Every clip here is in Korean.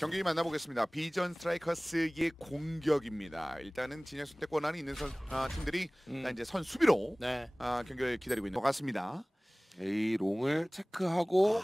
경기 만나보겠습니다. 비전 스트라이커스의 공격입니다. 일단은 진영 선택권한이 있는 선, 아, 팀들이 음. 나 이제 선 수비로 네. 아, 경기를 기다리고 있는 것 같습니다. A 롱을 체크하고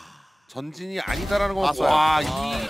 전진이 아니다라는 걸 봤어요. 와, 아. 이,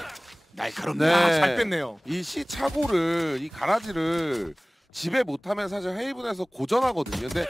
날카롭네. 네. 아, 잘 뺐네요. 이 C 차고를 이 가라지를 집에 못하면 사실 헤이븐에서 고전하거든요. 근데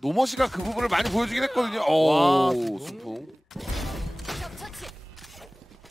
노머시가 그 부분을 많이 보여주긴 했거든요. 와, 오, 지금? 순풍.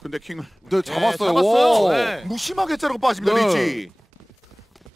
근데 킹을 네, 잡았어요. 잡았어요. 오. 네. 무심하게 자르고 빠집니다. 네. 리치.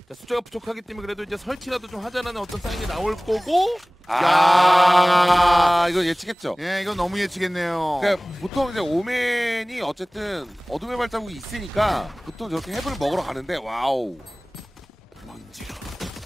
자, 숫자가 부족하기 때문에 그래도 이제 설치라도 좀 하자라는 어떤 사인이 나올 거고 아, 이거 예측했죠. 예, 이거 너무 예측했네요. 그러니까 보통 이제 오멘이 어쨌든 어둠의 발자국이 있으니까 보통 저렇게 heaven을 먹으러 가는데 와우.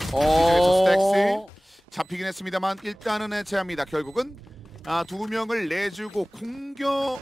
이쪽에서 스택스. 잡히긴 했습니다만 일단은 해체합니다. 결국은 아, 두 명을 내주고 공격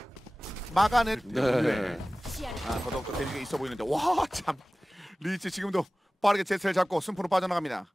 막아낼 네. 아, 더더욱더 대리가 있어 보이는데 와 참 리치 지금도 빠르게 제스트를 잡고 승부로 빠져나갑니다.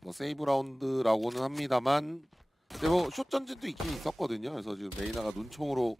뭐 세이브 라운드라고는 합니다만 근데 뭐숏 전진도 있긴 있었거든요. 그래서 지금 레이나가 눈총으로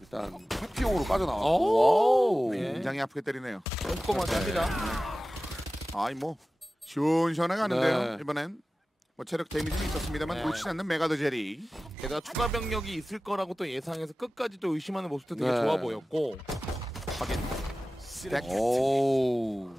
일단 회피용으로 빠져나왔고. 네. 굉장히 아프게 때리네요. 꼼꼼하게 합니다. 아이 뭐 시원시원하게 가는데요. 네. 이번엔 뭐 체력 데미지는 있었습니다만 네. 놓치지 않는 메가더 제리. 게다가 추가 병력이 있을 거라고 또 예상해서 끝까지 또 의심하는 모습도 되게 네. 좋아 보였고 확인. 스택. 오.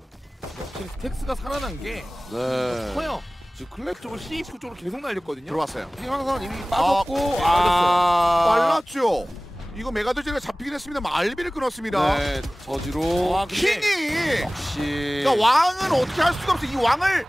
확실히 스택스가 살아난 게 네. 커요. 지금 클랩 쪽으로 C4 쪽으로 계속 날렸거든요. 들어왔어요. 희망선 이미 빠졌고 네, 아. 빨랐죠. 이거 메가더 제리가 잡히긴 했습니다만 알비를 끊었습니다. 네. 저지로 와, 근데 킹이 역시 그러니까 왕은 어떻게 할 수가 없어. 이 왕을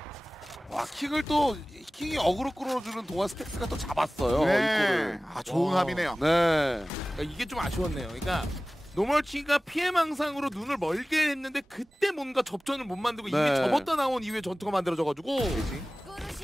와 킹을 또 킹이 어그로 끌어주는 동안 스택스가 또 잡았어요. 네. 이거를. 아 좋은 와. 합이네요. 네. 그러니까 이게 좀 아쉬웠네요. 그러니까 노머시가 피해 망상으로 눈을 멀게 했는데 그때 뭔가 접전을 못 만들고 네. 이미 접었다 나온 이후에 전투가 만들어져가지고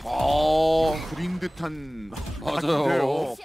어 그린 듯한 맞아요.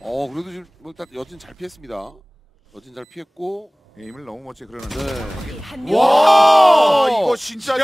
어 그래도 지금 뭐 일단 여진 잘 피했습니다. 여진 잘 피했고. 게임을 너무 멋지게 그러는데. 네. 와 와! 이거 진짜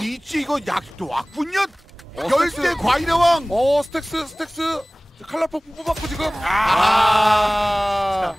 있지 이거 약도 왔군요. 어, 열대. 과일의 왕. 어 스택스 스택스 칼라폭 뽑았고 지금 아.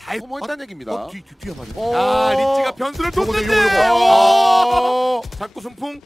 달뭐 일단 얘기입니다. 어, 뒤, 뒤, 뒤에 맞아. 어. 아 리치가 변수를 뒀는데. 어. 자꾸 순풍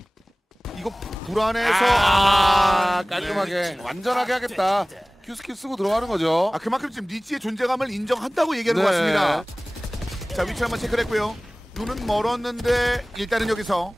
이거 불안해서 아, 아, 깔끔하게 완전하게 하겠다. 큐스킬 쓰고 들어가는 거죠. 아 그만큼 지금 리치의 존재감을 인정한다고 얘기하는 네. 것 같습니다. 자 위치 한번 체크를 했고요. 눈은 멀었는데 일단은 여기서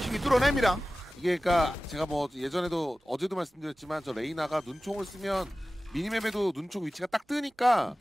킹이 뚫어냅니다. 이게 그러니까 제가 뭐 예전에도 어제도 말씀드렸지만 저 레이나가 눈총을 쓰면 미니맵에도 눈총 위치가 딱 뜨니까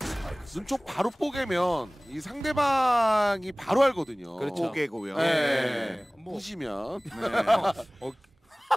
눈총 바로 뽀개면 이 상대방이 바로 알거든요. 그렇죠. 고개고요. 네. 뭐. 부시면 네.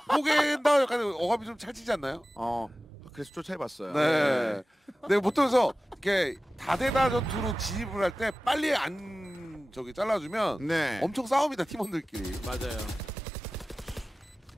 뽀갠다 약간 어감이 좀 찰지지 않나요? 어 그래서 쫓아해봤어요. 네. 네 보통서 이렇게 다대다 전투로 진입을 할 때 빨리 안 저기 잘라주면 네. 엄청 싸웁니다 팀원들끼리. 맞아요.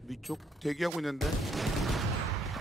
위쪽 대기하고 있는데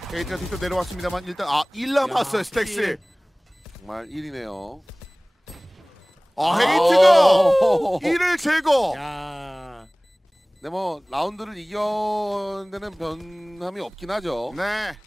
헤이트가 뒤로 내려왔습니다만 일단 아 1 남았어요 야, 스택스. 일. 정말 1이네요. 아 헤이트가 오. 1을 제거. 야. 네, 뭐 라운드를 이겨는 데는 변함이 없긴 하죠. 네.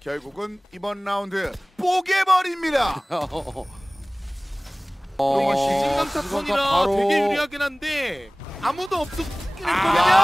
결국은 이번 라운드 뽀개버립니다. 그리고 어, 신강타선이라 바로- 되게 유리하긴 한데 아무도 없었긴 했거든요. 아,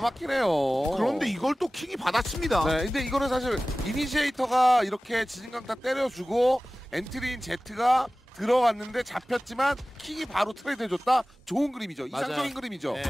기가 막히네요. 그런데 이걸 또 킹이 받아칩니다. 네, 근데 이거는 사실 이니시에이터가 이렇게 지진강타 때려주고 엔트리인 제트가 들어갔는데 잡혔지만 킹이 바로 트레이드 해줬다. 좋은 그림이죠. 맞아요. 이상적인 그림이죠. 네.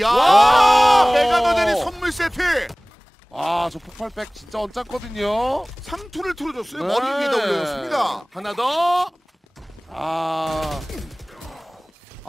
야 와! 메가더전이 선물 세트 아, 저 폭발백 진짜 언짢거든요. 상투를 틀어줬어요. 네. 머리 위에다 올려줬습니다. 하나 더. 아,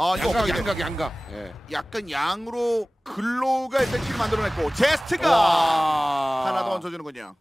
아 이거 양각? 양각, 양각. 예. 약간 양으로 글로우가 일단 킬을 만들어냈고 제스트가 와. 하나 더 얹어주는군요.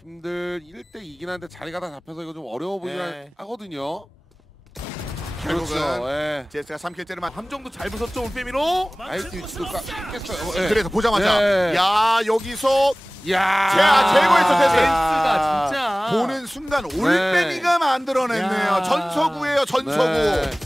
힘들 1대 2긴 한데 자리가 다 잡혀서 이거 좀 어려워 보이긴 네. 하거든요. 결국은 그렇죠. 예. 제스트가 3킬째를 만. 함정도 잘 부쉈죠 올빼미로. 아이티 위치도 깼어요. 예. 그래서 보자마자 네. 야 여기서 야. 자, 제거했어, 제스. 댄스가 진짜. 보는 순간 올빼미가 만들어냈네요. 야. 전서구예요 전서구.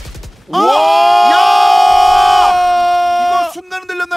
네. 와! 야!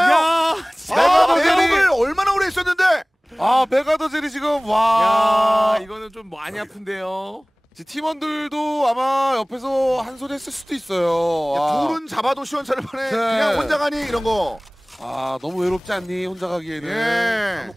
이거? 야. 내가 아, 배역을 얼마나 오래 했었는데 아 메가더젤이 지금 와. 야 이거는 좀 많이 아픈데요. 팀원들도 아마 옆에서 한 소리 했을 수도 있어요. 아, 둘은 잡아도 시원찮을 판에 네. 그냥 혼자 가니 이런 거. 아 너무 외롭지 않니 혼자 가기에는. 예.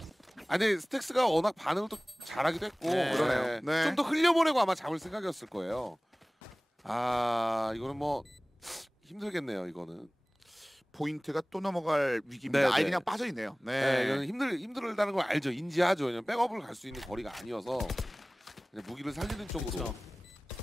아니 스택스가 워낙 반응을 또 잘하기도 했고 네. 그러네요. 네. 좀더 흘려보내고 아마 잡을 생각이었을 거예요. 아 이거는 뭐 힘들겠네요 이거는. 포인트가 또 넘어갈 위기입니다. 네, 아예 네. 그냥 빠져 있네요. 네. 네. 이거는 힘들 힘들다는 걸 알죠 인지하죠. 그냥 백업을 갈 수 있는 거리가 아니어서 그냥 무기를 살리는 쪽으로. 그쵸.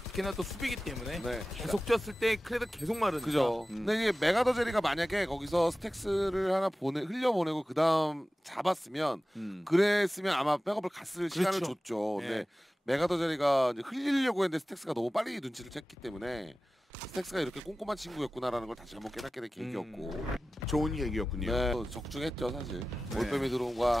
특히나 또 수비기 때문에 네. 계속 쪘을 때 cred 계속 마르니까. 그죠. 음. 근데 이게 메가더제리가 만약에 거기서 스택스를 하나 보내 흘려 보내고 그 다음 잡았으면 음. 그랬으면 아마 백업을 갔을 시간을 그렇죠. 줬죠. 예. 근데 메가더제리가 흘리려고 했는데 스택스가 너무 빨리 눈치를 챘기 때문에 스택스가 이렇게 꼼꼼한 친구였구나라는 걸 다시 한번 깨닫게 된 계기였고 좋은 얘기였군요. 네, 적중했죠 사실. 네. 올빼미 드론과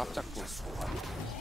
합작도.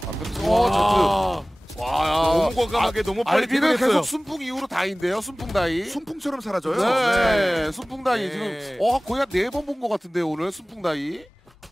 완벽히 와, 어, 제트. 와, 너무 과감하게 너무 빨리 알비는 퇴근했어요. 계속 순풍 이후로 다인데요. 순풍 die. 순풍처럼 사라져요. 네, 순풍 die 네. 지금 어 거의 한 네 번 본 것 같은데요 오늘 순풍 die.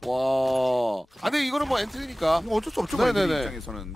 와. 아 근데 이거는 뭐 엔트리니까 뭐 어쩔 수 없죠. 네네네. 네네네. 입장에서는.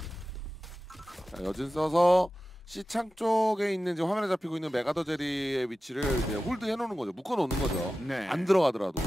자, 여진 써서 C창 쪽에 있는 화면에 잡히고 있는 메가더제리의 위치를 이제 hold 해놓는 거죠. 묶어놓는 거죠. 네. 안 들어가더라도.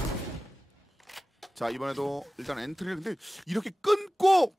자 이번에도 일단 엔트리를 근데 이렇게 끊고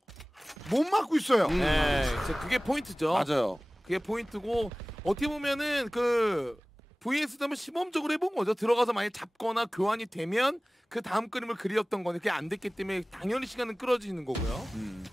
못 막고 있어요. 음. 네, 이제 그게 포인트죠. 맞아요. 그게 포인트고 어떻게 보면은 그 VS도 한번 시범적으로 해본 거죠. 들어가서 많이 잡거나 교환이 되면 그 다음 그림을 그리었던 건데 그게 안 됐기 때문에 당연히 시간은 끌어지는 거고요. 음,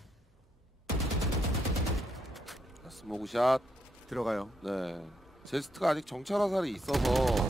자, smoke shot. 들어가요. 네. 제스트가 아직 정찰 화살이 있어서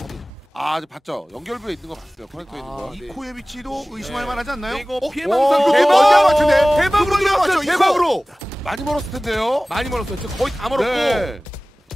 아, 이제 봤죠. 연결부에 있는 거 봤어요. 커넥터에 있는 아, 거. 네. 이코의 위치도 의심할 네. 만하지 않나요? 근데 이거 어? 피해 오, 망상 오, 대박 멀리 같은데? 대박으로? 들어갔죠. 대박으로 많이 멀었을 텐데요. 많이 멀었어요. 지금 거의 다 멀었고. 네.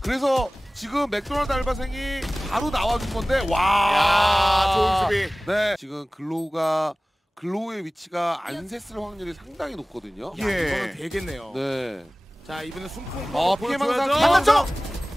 그래서 지금 맥도날드 알바생이 바로 나와준 건데 야, 와. 좋은 수비. 네. 지금 글로우가 글로우의 위치가 안 샜을 확률이 상당히 높거든요. 예. 야, 이거는 되겠네요. 네. 자 이번에 순풍 어, 피해 망상 보여줘야죠. 만났죠?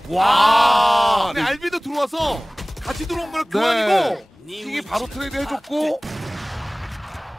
와. 근데 알비도 들어와서 같이 들어온 거랑 네. 교환이고 킹이 바로 트레이드 해줬고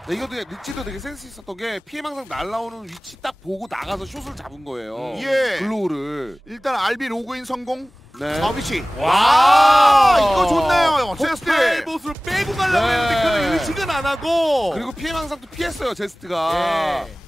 네, 이것도 리치도 되게 센스 있었던 게 피해 망상 날라오는 위치 딱 보고 나가서 숏을 잡은 거예요. 음. 예. 글로우를. 일단 RB 로그인 성공. 네. 자 위치. 와. 와 이거 좋네요. 제스트. 폭발봇으로 빼고 가려고 네. 했는데 그는 의식은 안 하고 그리고 피해 망상도 피했어요 제스트가. 예.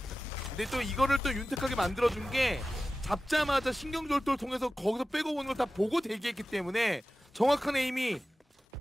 근데 또 이거를 또 윤택하게 만들어준 게 잡자마자 신경절도를 통해서 거기서 빼고 오는 걸 다 보고 대기했기 때문에 정확한 aim이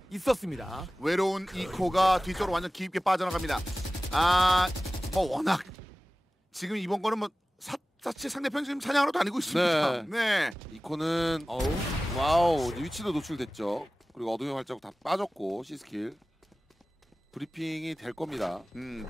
있었습니다. 외로운 이코가 뒤쪽으로 완전 깊게 빠져나갑니다. 아, 뭐 워낙 지금 이번 거는 뭐 사치 상대편 지금 사냥하러 다니고 있습니다. 네. 이코는 어우. wow 위치도 노출됐죠. 그리고 어둠의 발자국 다 빠졌고 C스킬 브리핑이 될 겁니다. 음.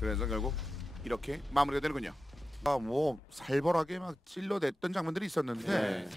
그래서 결국 이렇게 마무리가 되는군요. 아, 뭐 살벌하게 막 찔러댔던 장면들이 있었는데 네.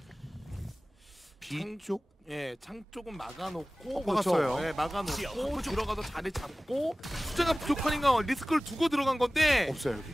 B 쪽 예, 창 쪽은 막아놓고 어, 막았어요. 예, 막아놓고 들어가서 자리 잡고 숫자가 부족하니까 리스크를 두고 들어간 건데 없어요 여기.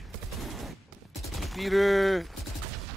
B를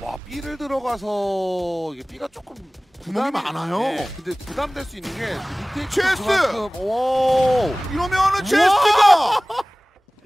와 B를 들어가서 이게 B가 조금 구멍이 부담이- 많아요. 네, 근데 부담될 수 있는 게 밑에 제스트! 그만큼 오. 이러면은 제스트가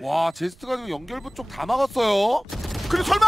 와 제스트 가 지금 연결부 쪽 다 막았어요. 그래 설마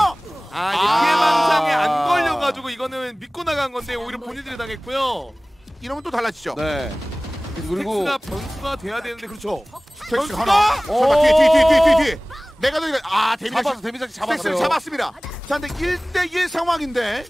아 이게 아. 피해 망상에 안 걸려가지고 이거는 믿고 나간 건데 오히려 본인들이 당했고요. 이러면 또 달라지죠. 네. 그리고 텍스가 변수가 돼야 되는데 그렇죠. 텍스? 하나. 오! 설마 뒤에 뒤에 뒤에 뒤에 뒤에. 내가 너희가 아 데미지 잡았어 데미지 잡았어요. 잡았습니다. 자 근데 1대1 상황인데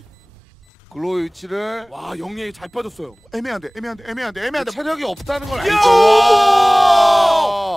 글로의 위치를 와 영리에 잘 빠졌어요. 애매한데 애매한데 애매한데 애매한데 체력이 없다는 걸 야! 알죠.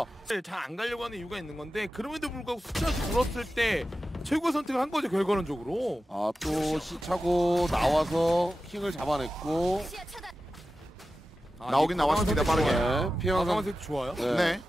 와! 잘안 가려고 하는 이유가 있는 건데 그럼에도 불구하고 숫자가 줄었을 때 최고의 선택을 한 거죠 결과론적으로. 아또 C 차고 나와서 킹을 잡아냈고 아, 나오긴 이 나왔습니다, 빠르게. 네, 피해 좋아요. 네. 네.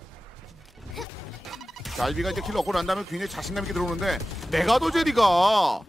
자, 알비가 이제 kill을 얻고 난 다음에 굉장히 자신감 있게 들어오는데 메가도제리가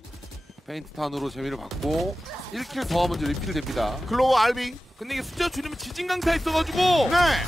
페인트 탄으로 재미를 받고 1kill 더 하면 이제 리필 됩니다. 글로우 알비 근데 이게 숫자 줄이면 지진강타 있어가지고 네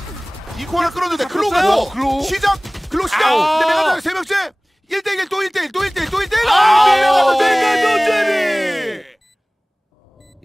이코 하나 끌었는데 잡혔어요. 글로우가 글로우. 시작 글로우 시작 아. 근데 메가도제리 세 명째 1대1 또 1대1 또 1대1 또 1대1 아, 메가도제리 메가도제리!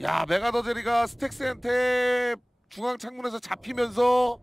야 메가더 제리가 스택스한테 중앙 창문에서 잡히면서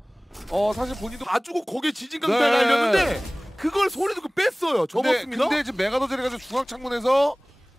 어 사실 본인도 봐주고 거기에 지진 강타 네. 날렸는데 그걸 소리 듣고 뺐어요. 근데, 접었습니다. 근데 지금 메가더 제리가 지금 중앙 창문에서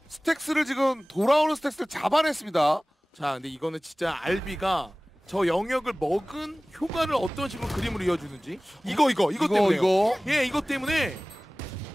스택스를 지금 돌아오는 스택스를 잡아냈습니다. 자, 근데 이거는 진짜 알비가 저 영역을 먹은 효과를 어떤 식으로 그림으로 이어주는지 이거 이거 이거, 때문에 이거. 예 이거 때문에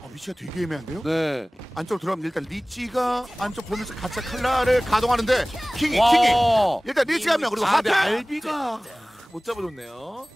아, 위치가 되게 애매한데요? 네. 안쪽으로 들어가면 일단 리치가 안쪽 보면서 가짜 칼라를 가동하는데 킹이 킹이 와. 일단 리치가 한명 그리고 아, 근데 하트 알비가 못 잡아줬네요.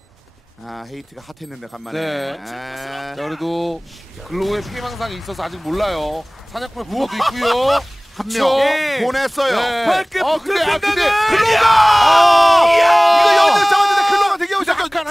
아 헤이트가 핫했는데 간만에 네. 아, 자 그래도 글로우의 피해망상이 있어서 아직 몰라요. 사냥꾼의 부모도 있고요. 한명? 예. 보냈어요 네. 밝게 어, 붙을 근데 아 근데 생각은! 글로우가 이거 연습 잡았는데 클로가 되게 오셨죠 약간.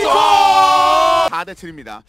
이거 4대 7입니다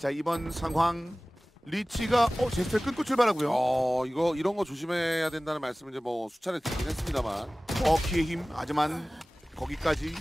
자 이번 상황 리치가 어 제스트를 끊고 출발하고요 어 이거 이런 거 조심해야 된다는 말씀을 이제 뭐 수차례 드리긴 했습니다만. 어키의 힘 하지만 거기까지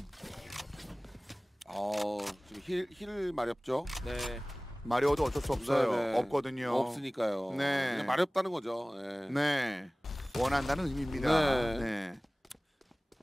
어 지금 heal, heal 마렵죠. 네. 마리오도 어쩔 수 없어요 네, 네. 없거든요 없으니까요. 네. 마렵다는 거죠. 예. 네 원한다는 의미입니다 네. 네.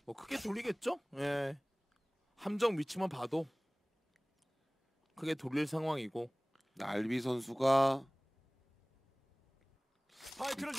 뭐 크게 돌리겠죠? 예. 함정 위치만 봐도 크게 돌릴 상황이고 알비 선수가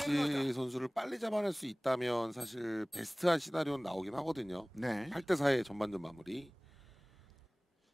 이 선수를 빨리 잡아낼 수 있다면 사실 best한 시나리오는 나오긴 하거든요. 네. 8대 4의 전반전 마무리.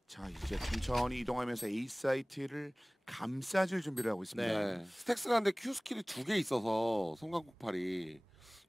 자 이제 천천히 이동하면서 A 사이트를 감싸줄 준비를 하고 있습니다. 네. 스택스가 근데 Q 스킬이 두 개 있어서 섬광폭발이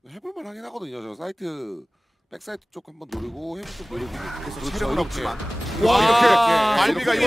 해볼만 하긴 하거든요. 저 사이트 back site 쪽 한번 노리고 heaven 쪽 노리고 그래서 그렇죠, 체력은. 없지만 와, 와 이렇게 이렇게. 알비가 이렇게.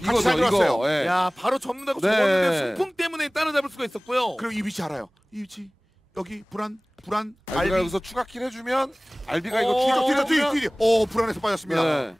이번에 같이 잘 들어왔어요. 이거. 예. 야 바로 접는다고 네. 접었는데 순풍 때문에 따라잡을 수가 있었고요. 그리고 이 위치 알아요. 이 위치 여기 불안 불안 알비가 알비 여기서 추가 kill 해주면 알비가 이거 어, 추가 뒤로 kill 뒤로 뒤로 오 불안해서 빠졌습니다. 네.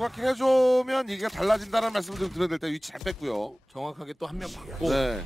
추가 kill 해주면 얘기가 달라진다는 말씀을 좀 드려야 될 때 위치 잘 뺐고요. 정확하게 또 한 명 받고 네.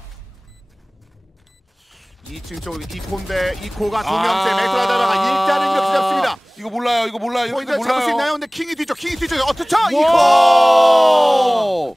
2층 쪽으로 이코인데 이코가 두 아. 명째 메트라다가 일단은 이렇게 잡습니다. 이거 몰라요. 이거 몰라요. 이렇게 포인트 몰라요. 잡을 수 있나요? 근데 킹이 뒤쪽 킹이 뒤쪽에 어떻죠? 이코.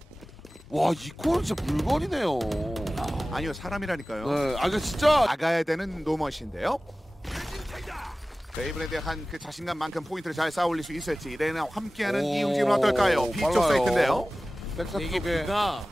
와 이코는 진짜 물건이네요. 아니요 사람이라니까요. 네. 아 이거 진짜 나가야 되는 노머신데요. 베이브랜드의 한그 자신감만큼 포인트를 잘 쌓아올릴 수 있을지 레나 함께하는 이 움직임은 어떨까요? B쪽 빨라요. 사이트인데요. 백사 이게 쪽에 B가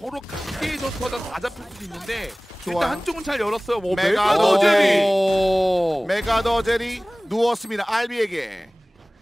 서로 각계의 전투하다 다 잡힐 수도 있는데 좋아요. 일단 한쪽은 잘 열었어요. 뭐 메가 메가 더젤이. 더젤이. 오. 메가더젤이 누웠습니다. 알비에게.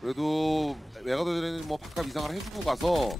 그래도 메가더전에는 뭐 바깥 이상을 해주고 가서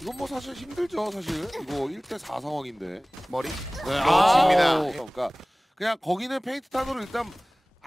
이건 뭐 사실 힘들죠 사실 이거 1대 4 상황인데 머리. 네, 그렇습니다. 그러니까 그냥 거기는 페인트 탄으로 일단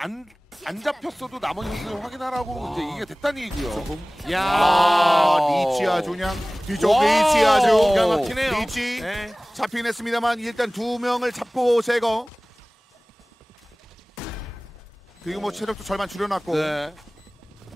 안, 안 잡혔어도 나머지 선수를 확인하라고 이제 이게 됐다는 얘기고요 야. 아, wow. 리치 아 주냥 뒤쪽 wow. 리치 아 주. 기가 막히네요. 리치 네. 잡히긴 했습니다만 일단 두 명을 잡고 제거. 그리고 뭐 체력도 절반 줄여놨고 네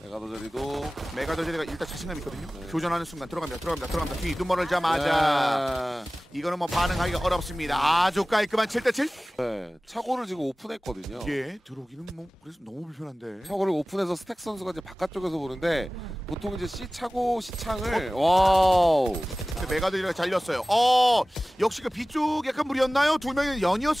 메가더저리도 메가더젤이가 일단 자신감 있거든요. 네. 교전하는 순간 들어갑니다. 들어갑니다. 들어갑니다. 뒤 눈멀을 자마자 네. 이거는 뭐 반응하기가 어렵습니다. 아주 깔끔한 7대 7. 네. 차고를 지금 오픈했거든요 예, 들어오기는 뭐 그래서 너무 불편한데. 차고를 오픈해서 스택 선수가 이제 바깥쪽에서 보는데 보통 이제 C 차고 C 창을 와우 그 메가더젤이가 잘렸어요. 어, 역시 그 B 쪽 약간 무리였나요? 두 명이 연이어서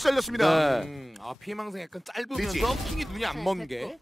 잘렸습니다. 네. 음, 아 피해망상 약간. 짧으면서 킹이 눈이 안 먼 게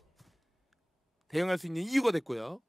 대응할 수 있는 이유가 됐고요.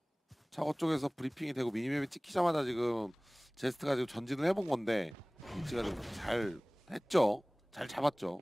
차고 쪽에서 브리핑이 되고 미니맵이 찍히자마자 지금 제스트가 지금 전진을 해본 건데 위치가 좀잘 했죠. 잘 잡았죠.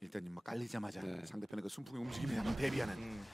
일단 뭐 깔리자마자 네. 상대편의 그 순풍의 움직임에 한번 대비하는 음,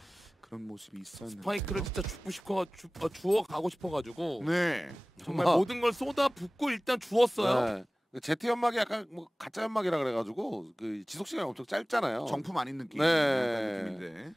그런 모습이 있었는데. 스파이크를 진짜 죽고 싶어 주, 어, 주워 가고 싶어가지고 네. 정말 아. 모든 걸 쏟아 붓고 일단 주웠어요. 네. 그 제트 연막이 약간 뭐 가짜 연막이라 그래가지고 그 지속 시간이 엄청 짧잖아요. 정품 아닌 느낌. 네. 느낌인데.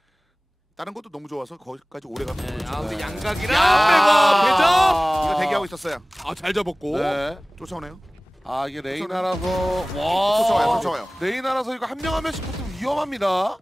다른 것도 너무 좋아서 거기까지 오래 가면 네. 아 근데 네. 양각이랑 야! 이거 대기하고 있었어요. 아잘 잡았고. 네. 쫓아오네요. 아 이게 레이나라서 쫓아와요. 와 쫓아와요. 레이나라서 이거 한 명 한 명씩 붙으면 위험합니다.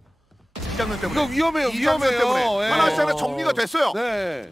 이 장면 때문에. 이거 위험해요. 이 장면 위험해요. 때문에 예. 하나씩 하나 정리가 됐어요. 네.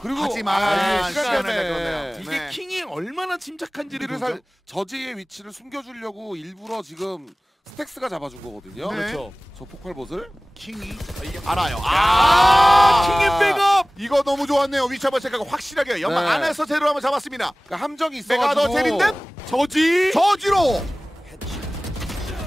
그리고 하지만 아, 이게 시간 때문에 그러네요. 이게 네. 킹이 얼마나 침착한지를 우리를. 살 저지의 위치를 숨겨주려고 일부러 지금 스택스가 잡아준 거거든요. 네. 그렇죠. 저 폭발봇을. 킹이 알아요. 아, 아, 킹의 백업. 이거 너무 좋았네요. 위치 한번 체크하고 확실하게 연막 네. 안에서 제대로 한번 잡았습니다. 그러니까 함정이 있어가지고. 더 젤인데 저지. 저지로.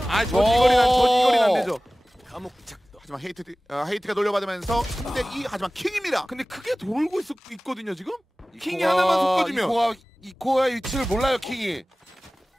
아 저지 거리는 저지 거리는 안 되죠. 하지만 헤이트 어, 헤이트가 돌려받으면서 3대 2 하지만 킹입니다. 근데 크게 돌고 있, 있거든요 지금. 킹이 하나만 섞어주면. 이코가 이코의 위치를 몰라요 킹이.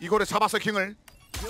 이거를 잡았어요 킹을.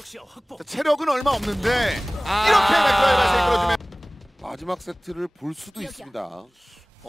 자, 체력은 얼마 없는데 아. 이렇게 맥주알 발생 끌어주면 마지막 세트를 볼 수도 있습니다.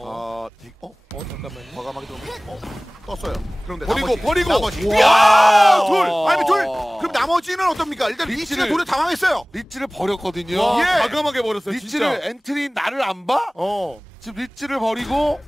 어, 이- 어, 어 잠깐만요. 과감하게 들어오면 어, 떴어요. 그런데 버리고, 나머지, 버리고. 나머지. 이야, 둘, 아니 둘. 그럼 나머지는 어떻습니까? 일단 리치를- 돌에 당황했어요. 리치를 버렸거든요. 와 예. 과감하게 버렸어요. 리치를 진짜. 엔트리 나를 안 봐? 어. 지금 리치를 버리고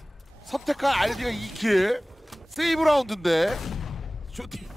선택한 알비가 2 kill. 세이브 라운드인데. 쇼티.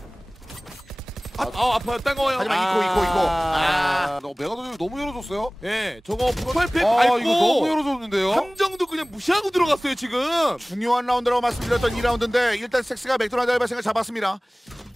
아, 아 아파요. 따가워요. 하지만 이코, 이코, 이코. 아, 어, 메가더니 너무 열어줬어요. 예, 저거 폭발팩 아, 밟고 이거 너무 열어줬는데요. 함정도 그냥 무시하고 들어갔어요 지금. 중요한 라운드라고 말씀드렸던 2라운드인데 일단 섹스가 맥도날드 알바생을 잡았습니다.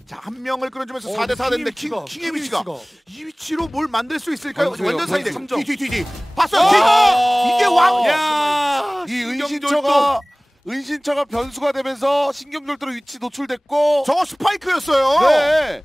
자, 한 명을 끌어주면서 어, 4대 4 됐는데 킹, 킹의 위치가, 킹의 위치가. 이 위치로 뭘 만들 수 있을까요? 보여주세요, 완전 사이드. 보여주세요. 뒤, 뒤, 뒤, 뒤. 봤어요? 아! 뒤! 이게 왕! 야, 이. 은신처가 은신처가 변수가 되면서 신경절도로 위치 노출됐고. 저거 스파이크였어요. 네.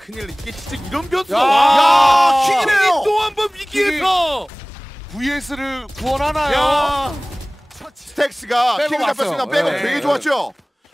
큰일 이게 진짜 이런 변수가 야, 와. 야, 킹이네요. 또한 번 위기에서. VS를 구원하나요? 야. 스택스가 킹을 잡혔습니다. 백업 네. 되게 좋았죠.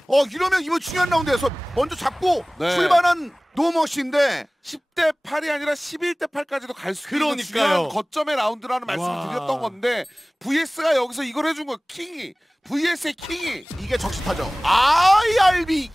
어 이러면 이번 중요한 라운드에서 먼저 잡고 네. 출발한 노머시인데 10대 8이 아니라 11대 8까지도 갈 수 있는. 중요한 거점의 라운드라는 말씀을 와. 드렸던 건데 VS가 여기서 이걸 해준 거예요. 킹이 VS의 킹이 이게 적시타죠. IRB.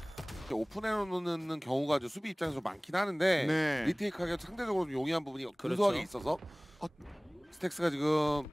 오픈해놓는 경우가 이제 수비 입장에서 많긴 하는데 네. 리테이크하기 상대적으로 좀 용이한 부분이 그렇죠. 근소하게 있어서 어, 스택스가 지금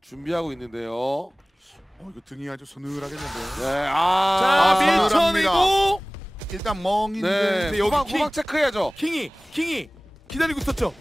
준비하고 있는데요. 어 이거 등이 아주 서늘하겠는데요. 네, 자 아, 밀쳐내고 일단 멍인데 네, 여기 킹. 후방 체크해야죠. 킹이 킹이 기다리고 있었죠.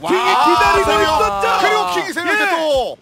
와, 킹이 기다리고 세요. 있었죠. 그리고 킹이 세울 예. 때또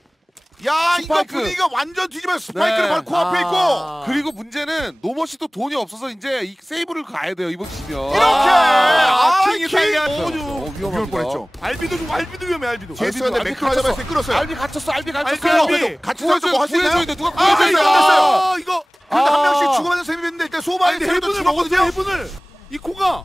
야 이거 스파이크. 분위기가 완전 뒤집어서 스파이크를 네. 바로 코앞에 있고 아. 그리고 문제는 노머시도 돈이 없어서 이제 이 세이브를 가야 돼요 이번 치면. 이렇게 아, 아, 킹이 킹! 살려. 어, 어, 위험합니다. 위험할 뻔했죠. 알비도 좀 알비도 위험해 알비도. 제스한테 알비 맥크라자 갇혔어. 발생 끌었어요. 알비 갇혔어. 알비 알비, 갇혔어요. 알비. 같이 서서 뭐할 수 있나요? 돼. 누가 아, 구해줘야 됐어요. 아, 이거 그런데 한 아. 명씩 주고받는 셈이 됐는데 일단 근데 세도 해분을 먹었어요 죽었거든요. 이 코가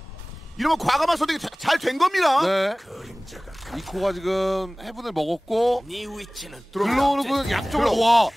이러면 과감한 선택이 잘 된 겁니다. 네. 이코가 지금 heaven을 먹었고 네 위치는 글로우는 그 양쪽으로 글로우. 와.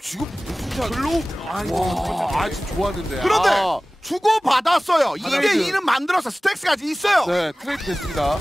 지금 무슨 샷? 글로우. 와, 아 지금 좋았는데. 그런데 아, 주고 받았어요. 2대 트레이드. 2는 만들어서 스택스까지 있어요. 네 트레이드 됐습니다.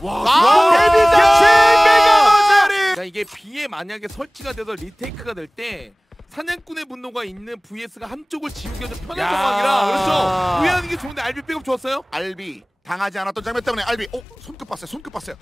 와. 아, 데뷔 장치 메가너자리. 그러니까 이게 B에 만약에 설치가 돼서 retake가 될때 사냥꾼의 분노가 있는 VS가 한쪽을 지우기가 좀 편한 야. 상황이라 그렇죠. 우회하는 게 좋은데 알비 백업 좋았어요? 알비 당하지 않았던 장면 때문에 알비 어 손끝 봤어요. 손끝 봤어요.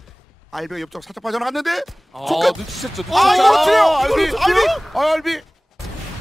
알비가 옆쪽 살짝 빠져나갔는데 아, 아 눈치챘죠. 아, 이거 어떡해요? 알비. 알비. 아 알비.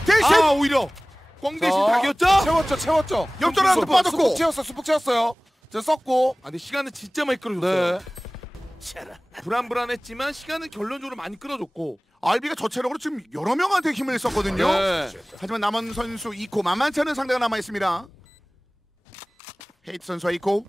대신 아 오히려 꽝 대신 자, 닭이었죠? 채웠죠 채웠죠. 수북, 빠졌고. 수북 채웠어 수북 채웠어요. 저 썼고. 아 근데 시간은 진짜 많이 끌어줬어요. 네. 불안불안했지만 시간은 결론적으로 많이 끌어줬고 알비가 저체력으로 지금 여러 명한테 힘을 썼거든요. 네. 하지만 남은 선수 이코 만만치 않은 상대가 남아 있습니다. 헤이트 선수와 이코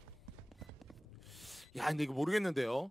야 근데 이거 모르겠는데요.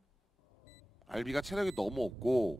알비가 체력이 너무 없고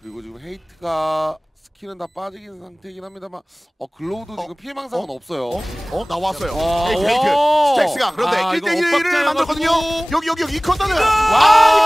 그리고 지금 헤이트가 스킬은 다 빠지긴 상태이긴 합니다만 어 글로우도 어? 지금 피해망상은 어? 없어요. 어? 어 나왔어요. 와, 헤이트 헤이트 와. 스택스가 그런데 아, 이거 1대 1을 엇박자여가지고. 만들었거든요. 여기 여기 여기 이코다는 와,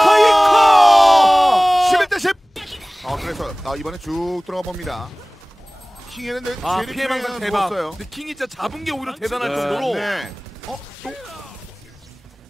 이코 이코 11대 10. 아 그래서 나 이번에 쭉 들어가 봅니다. 킹에는 아 제리 피해 망상 플레이는 대박. 먹었어요. 근데 킹이 진짜 잡은 게 오히려 대단할 네. 정도로. 네. 어 또?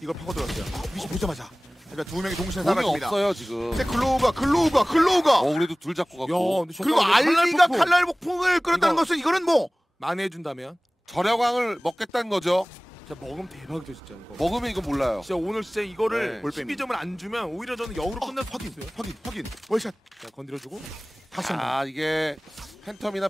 이걸 파고들었어요. 위치 보자마자. 그러니까 두 명이 동시에 몸이 살았습니다. 없어요 지금. 근데 글로우가 글로우가 글로우가 어 그래도 둘 잡고 야 갔고 그리고 정말 칼날 알비가 폭풍 칼날 폭풍을 끌었다는 이거- 것은 이거는 뭐 많이 해준다면 절약왕을 먹겠다는 거죠. 진짜 먹으면 대박이죠 진짜 이거. 먹으면 이건 몰라요. 진짜 오늘 진짜 이거를 네. 볼빼미. 12점을 안 주면 오히려 저는 역으로 끝날 수도 확인 있어요. 확인 확인 월샷 자 건드려주고 다시 한 번 아 이게 팬텀이나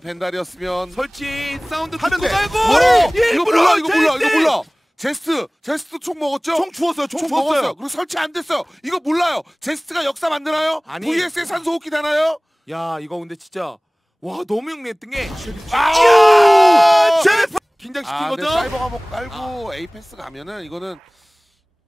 벤달이었으면 설치 사운드 하면 듣고 돼. 말고 어, 예, 이거 몰라 이거 몰라 이거! 몰라. 제스트 제스트 총 먹었죠? 총 주웠어요 총, 총 주웠어요 먹었어요. 그리고 설치 안 됐어요. 이거 몰라요. 제스트가 역사 만드나요? 아니. VS의 산소 호흡기 되나요? 야 이거 근데 진짜 와 너무 영리했던 게 아! 제레프 긴장시킨 아, 거죠? 사이버 감옥 깔고 A 패스 가면은 이거는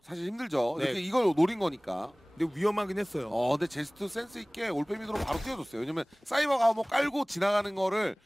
사실 힘들죠. 네. 이렇게 이걸 노린 거니까. 근데 위험하긴 했어요 어, 근데 제스트 센스 있게 올빼미 드론 바로 뛰어줬어요. 왜냐면 사이버 감옥 깔고 지나가는 거를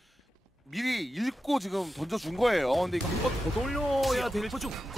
미리 읽고 지금 던져준 거예요. 어 근데 이거 한번 더 돌려야 될, 될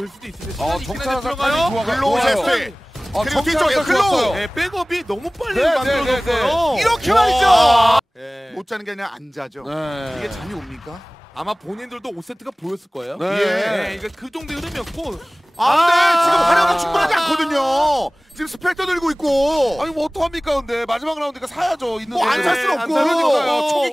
수도 있는데 어, 정찰 들어가요 글로우. 제스트 어, 그리고 뒤쪽에 정찰 글로우! 네, 백업이 너무 빨리 네, 네, 만들어졌어요 네, 이렇게 와. 말이죠 네. 못 자는 게 아니라 안 자죠 네. 이게 잠이 옵니까 아마 본인들도 5세트가 보였을 거예요. 네. 예, 그러니까 그 정도 흐름이었고 아, 근데 아. 지금 화력은 충분하지 않거든요. 지금 스펙터 들고 있고. 아니 뭐 어떡합니까 근데 마지막 라운드니까 사야죠 있는 뭐 안. 살 수는 안 없고. 그러니까요 총이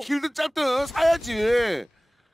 길든 짧든 사야지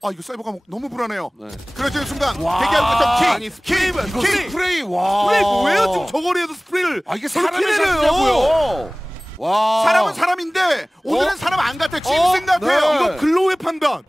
아 이거 사이버가 너무 불안해요. 네. 그렇죠 이 순간 와. 대기하고 있던 킹. 아니 스프레이가 이거 킹! 스프레이 와 스프레이 뭐예요? 지금 저거리에도 스프레이를 아 이게 내려요. 샷이냐고요 와 사람은 사람인데 오늘은 어? 사람 안 같아. 어? 짐승 같아요. 네. 이거 글로우의 판단.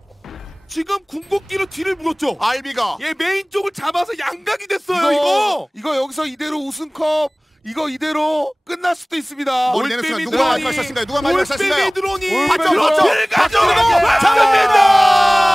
지금 궁극기로 뒤를 물었죠. 알비가 얘 메인 쪽을 잡아서 양각이 됐어요. 이거. 이거 여기서 이대로 우승컵 이거 이대로 끝날 수도 있습니다 머리 내는 순간 누가 드론이, 마지막 샷인가요? 누가 마지막 샷인가요? 드론이 올빼미 들어 드론. 들어가죠. 박정희가 잡습니다.